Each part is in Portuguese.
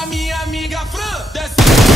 A minha amiga Fran desce.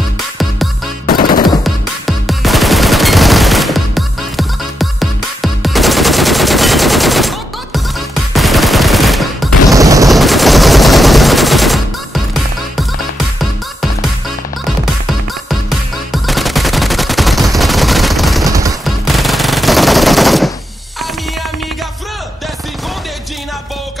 boca.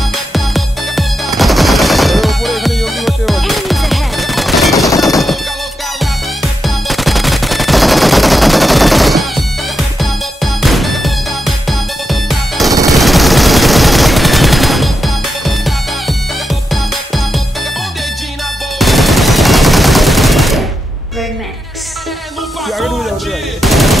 Max. É, não!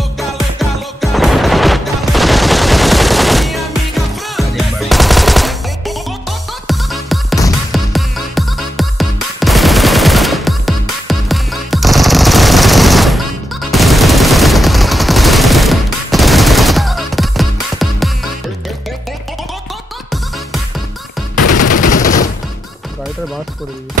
Fighter বাস করে দিয়েছে